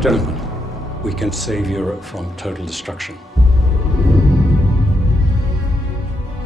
Gentlemen, we can save Europe from total destruction.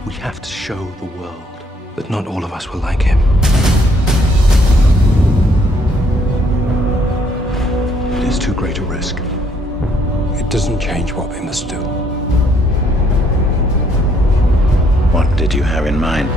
We have to show the world that not all of us will like him. It is too great a risk. It doesn't change what we must do. What did you have in mind?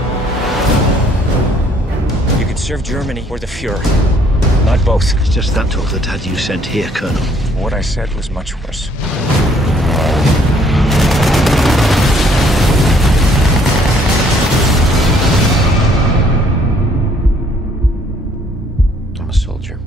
You could serve Germany or the Fuhrer. Not both. It's just that talk that had you sent here, Colonel. What I said was much worse. I'm a soldier.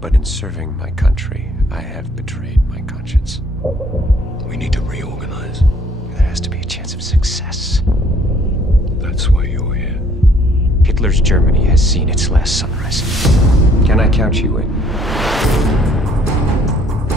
But in serving my country, I have betrayed my conscience. We need to reorganize. Hitler's Germany has seen its last sunrise. Can I count you in?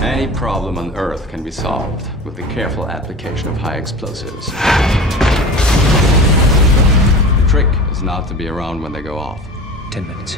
Any problem on Earth can be solved with the careful application of high explosives. The trick is not to be around when they go off. Ten minutes.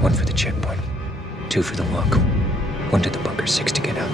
One for the checkpoint. Two for the walk. One to the bunker. Six to get out.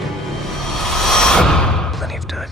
Plenty of time.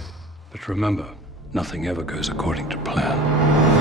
But remember, nothing ever goes according to plan.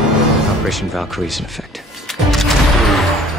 Operation Valkyrie is in effect.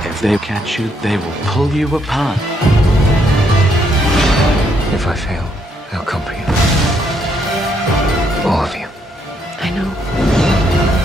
If they catch you, they will pull you apart. If I fail, I'll come for you. All of you. I know.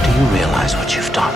Do you realize what you've done?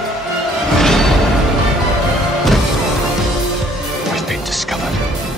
We've been discovered.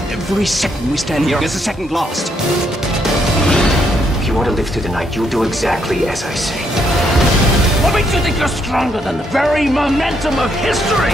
Every second we stand here is a second lost. If you want to live through the night, you'll do exactly as I say. What makes you think you're stronger than the very momentum of history?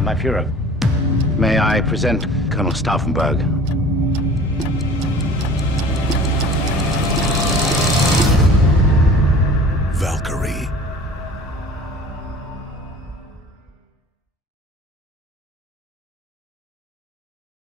My Fuhrer, may I present Colonel Stauffenberg? Valkyrie.